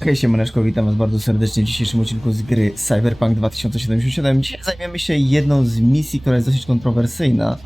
Hej siemaneczko, witam was bardzo serdecznie w dzisiejszym odcinku z gry Cyberpunk 2077. Dzisiaj zajmiemy się jedną z misji, która jest dosyć kontrowersyjna,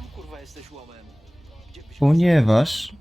ponieważ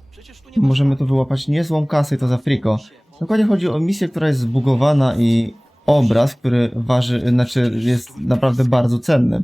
możemy tu wyłapać niezłą kasę i to za friko. Dokładnie chodzi o misję, która jest zbugowana i obraz, który waży, znaczy jest naprawdę bardzo cenny.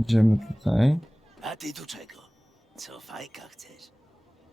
Idziemy tutaj. A ty tu czego? Co fajka chcesz?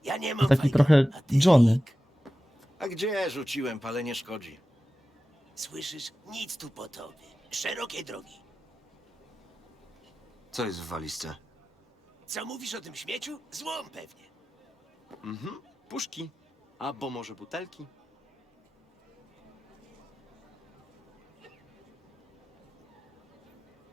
Ja nie mam Taki fajka, trochę a ty Johnny. A gdzie rzuciłem, palenie szkodzi. Słyszysz? Nic tu po tobie. Szerokie drogi. Co jest w walizce? Co mówisz o tym śmieciu? Złom pewnie. Mhm. Puszki. Albo może butelki.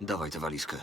Dawaj tę walizkę.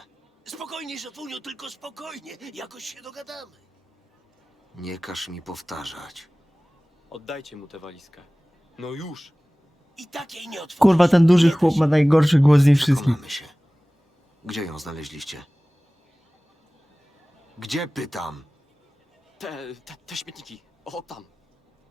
Spokojnie, szefunio, tylko spokojnie. Jakoś się dogadamy. Nie każ mi powtarzać. Oddajcie mu tę walizkę. No już. I takiej nie otworzysz. Kurwa, ten duży Nie chłop ma najgorszy głos z nich wszystkich. Przekonamy się. Gdzie ją znaleźliście? Gdzie pytam? Te, te, te śmietniki. O, tam.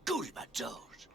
Kurwa, George.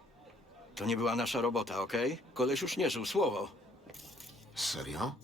To nie była nasza robota, okej? Koleś już nie żył, słowo. Serio?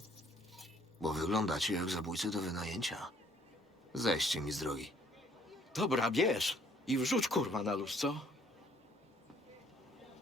Bo wyglądacie jak zabójcy do wynajęcia. Zejdźcie mi z drogi. Dobra, bierz. I wrzuć kurwa na luz, co?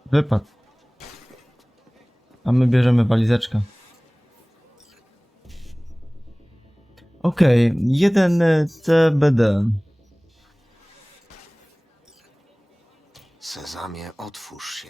Wypad. A my bierzemy walizeczkę. Okej, jeden e, CBD. Sezamie, otwórz się.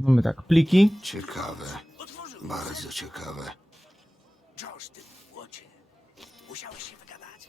Mamy tak, pliki. Ciekawe. Bardzo ciekawe. George, ty młocie. Musiałeś się wygadać.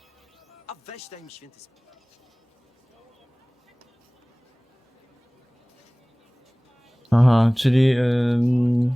A weź daj mi święty spokój. Aha, czyli ym,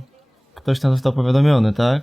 ktoś tam został powiadomiony, tak?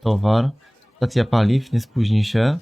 Towar. Stacja paliw, nie spóźni się.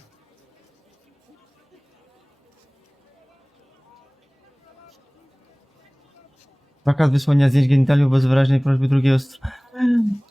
Zakaz wysłania zdjęć genitaliów bez wyraźnej prośby drugiej strony.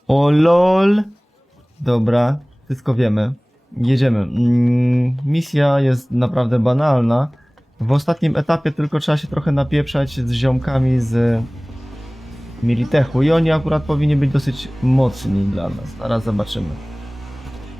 O lol. Dobra, wszystko wiemy. Jedziemy. Mm, misja jest naprawdę banalna. W ostatnim etapie tylko trzeba się trochę napieprzać z ziomkami z Militechu i oni akurat powinni być dosyć mocni dla nas. Zaraz zobaczymy.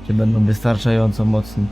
Czy będą wystarczająco mocni.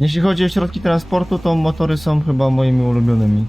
Jeśli chodzi o środki transportu, to motory są chyba moimi ulubionymi.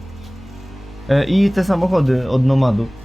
E, I te samochody od nomadów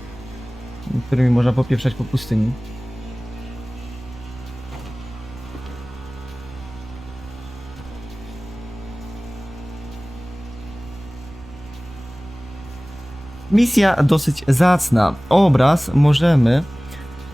którymi można popieprzać po pustyni. Misja dosyć zacna. Obraz możemy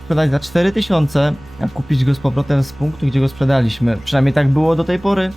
sprzedać za 4000, a kupić go z powrotem z punktu, gdzie go sprzedaliśmy. Przynajmniej tak było do tej pory.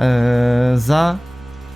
Eee, za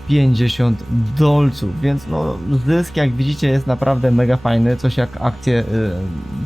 50 dolców, więc no zysk jak widzicie jest naprawdę mega fajny, coś jak akcje y,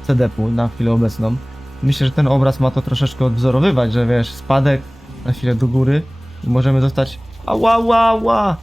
CDP-u na chwilę obecną. Myślę, że ten obraz ma to troszeczkę odwzorowywać, że wiesz, spadek na chwilę do góry i możemy zostać ała, ała, ała.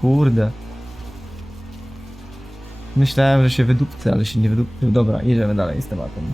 Kurde. Myślałem, że się wydupcę, ale się nie wydupcy. Dobra, jedziemy dalej z tematem.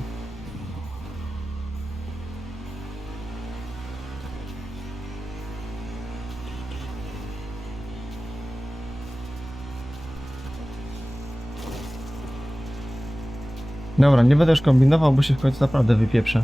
Dobra, nie będę już kombinował, bo się w końcu naprawdę wypieprzę.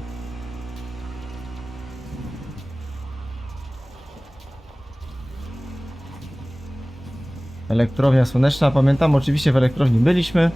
Elektrownia słoneczna, pamiętam, oczywiście w elektrowni byliśmy.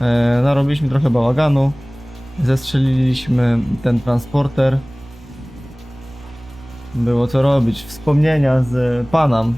E, narobiliśmy trochę bałaganu. Zestrzeliliśmy ten transporter. Było co robić. Wspomnienia z Panam,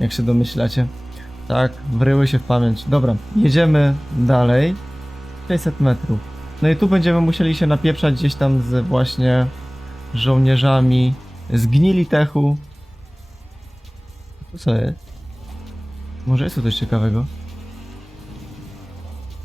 jak się domyślacie. Tak, wryły się w pamięć. Dobra, jedziemy dalej. 600 metrów. No i tu będziemy musieli się napieprzać gdzieś tam z właśnie żołnierzami z Gnilitechu. Co jest? Może jest tu coś ciekawego?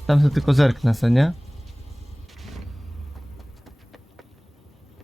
Tam sobie tylko zerknę se, nie?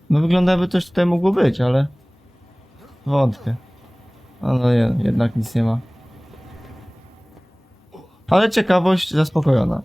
No wygląda jakby coś tutaj mogło być, ale wątpię. A no nie, jednak nic nie ma. Ale ciekawość zaspokojona.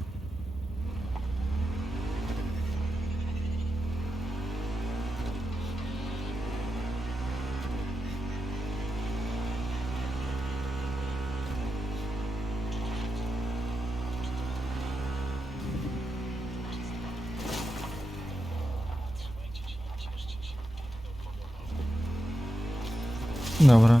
Dobra.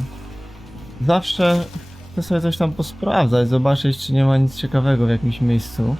Zawsze chcę sobie coś tam posprawdzać, zobaczyć czy nie ma nic ciekawego w jakimś miejscu.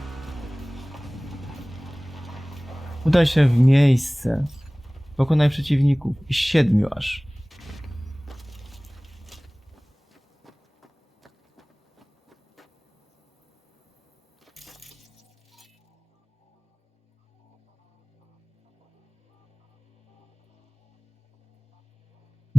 Udaj się w miejsce. Pokonaj przeciwników. Siedmiu aż.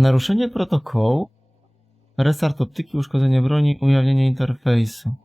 Naruszenie protokołu, restart optyki, uszkodzenie broni, ujawnienie interfejsu.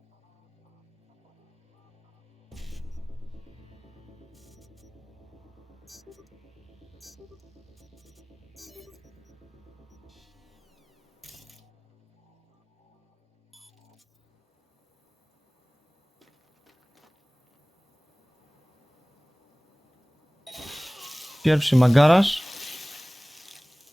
Pierwszy ma garaż.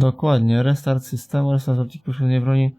Dokładnie, restart systemu, restart optyki, uszkodzenie broni.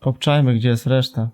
Obczajmy, gdzie jest reszta.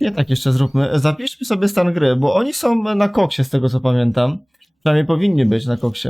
Nie tak jeszcze zróbmy. Zapiszmy sobie stan gry, bo oni są na koksie z tego co pamiętam. Przynajmniej powinni być na koksie.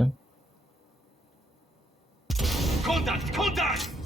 Kontakt, kontakt!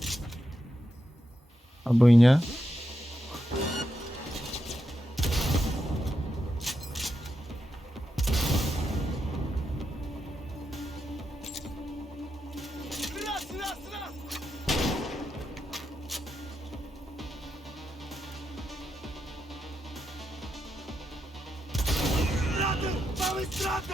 Albo i nie.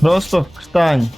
Prosto w krtań.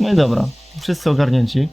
No i dobra, wszyscy ogarnięci.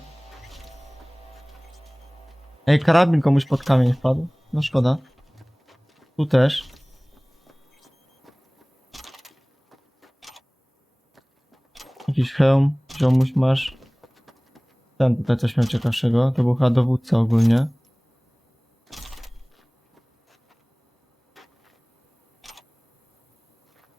Ej, karabin komuś pod kamień wpadł. No szkoda. Tu też. Jakiś hełm, ziomuś masz. Ten tutaj coś miał ciekawszego. To był chyba dowódca ogólnie.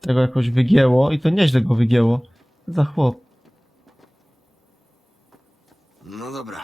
Tego jakoś wygięło i to nieźle go wygięło. Za chłop. No dobra.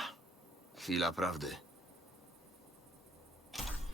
Chwila prawdy.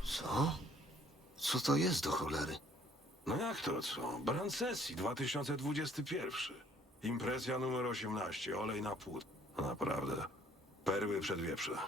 Co? Co to jest do cholery? No jak to co? Brand sesji 2021. Impresja numer 18. Olej na płód. No Naprawdę. Perły przed wieprze.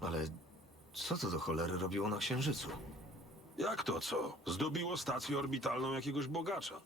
Ale co to do cholery robiło na Księżycu? Jak to co? Zdobiło stację orbitalną jakiegoś bogacza.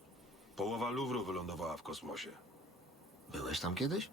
Połowa Luwru wylądowała w kosmosie. Byłeś tam kiedyś?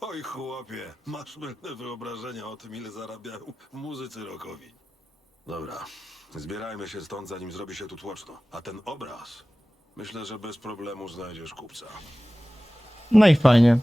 Oj, chłopie, masz mylne wyobrażenia o tym, ile zarabiają muzycy rockowi. Dobra, zbierajmy się stąd, zanim zrobi się tu tłoczno. A ten obraz, myślę, że bez problemu znajdziesz kupca. No i fajnie.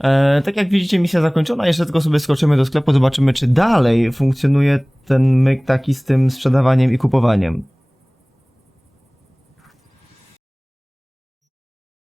E, tak jak widzicie, misja zakończona. Jeszcze tylko sobie skoczymy do sklepu, zobaczymy, czy dalej funkcjonuje ten myk taki z tym sprzedawaniem i kupowaniem.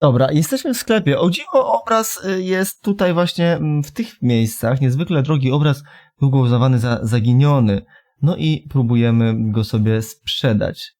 Dobra, jesteśmy w sklepie. O dziwo, obraz y, jest tutaj właśnie mm, w tych miejscach. Niezwykle drogi obraz długo uznawany za zaginiony. No i próbujemy go sobie sprzedać.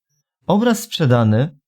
Obraz sprzedany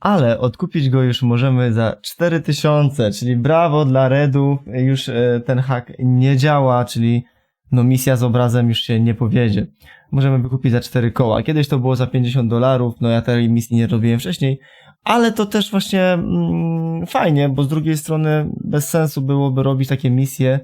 ale odkupić go już możemy za 4000, czyli brawo dla Redów, już e, ten hack nie działa, czyli no misja z obrazem już się nie powiedzie. Możemy wykupić za 4 koła. Kiedyś to było za 50 dolarów, no ja tej misji nie robiłem wcześniej, ale to też właśnie mm, fajnie, bo z drugiej strony bez sensu byłoby robić takie misje,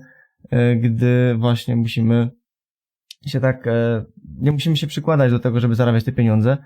e, gdy właśnie musimy się tak, e, nie musimy się przykładać do tego, żeby zarabiać te pieniądze.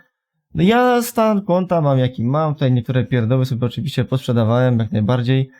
No ja stan konta mam jaki mam, tutaj niektóre pierdoły sobie oczywiście posprzedawałem jak najbardziej.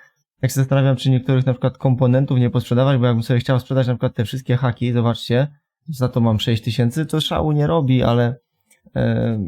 Jak się zastanawiam, czy niektórych na przykład komponentów nie posprzedawać, bo jakbym sobie chciał sprzedać na przykład te wszystkie haki, zobaczcie, za to mam 6000, to szału nie robi, ale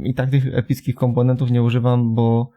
i tak tych epickich komponentów nie używam, bo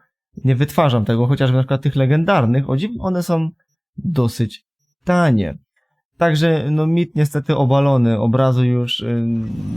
nie wytwarzam tego, chociażby na przykład tych legendarnych, o one są dosyć tanie. Także, no mit niestety obalony, obrazu już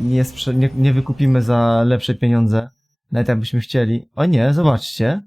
nie, nie, nie wykupimy za lepsze pieniądze, nawet jakbyśmy chcieli. O nie, zobaczcie.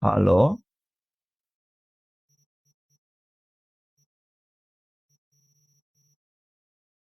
Halo?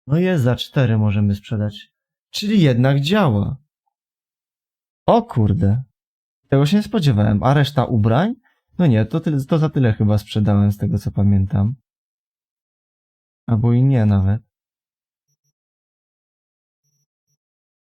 No jest za cztery możemy sprzedać. Czyli jednak działa. O kurde. Tego się nie spodziewałem. A reszta ubrań? No nie, to, tyle, to za tyle chyba sprzedałem z tego co pamiętam. Albo i nie nawet.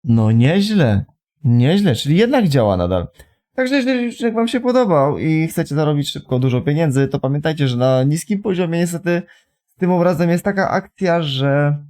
No nieźle. Nieźle, czyli jednak działa nadal. Także jeżeli odcinek wam się podobał i chcecie zarobić szybko dużo pieniędzy, to pamiętajcie, że na niskim poziomie niestety z tym obrazem jest taka akcja, że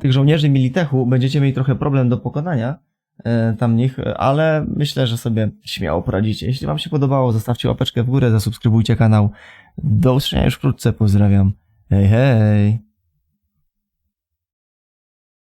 tych żołnierzy Militechu będziecie mieli trochę problem do pokonania e, tam nich, ale myślę, że sobie śmiało poradzicie. Jeśli wam się podobało, zostawcie łapeczkę w górę, zasubskrybujcie kanał. Do usłyszenia już wkrótce, pozdrawiam. Hej, hej!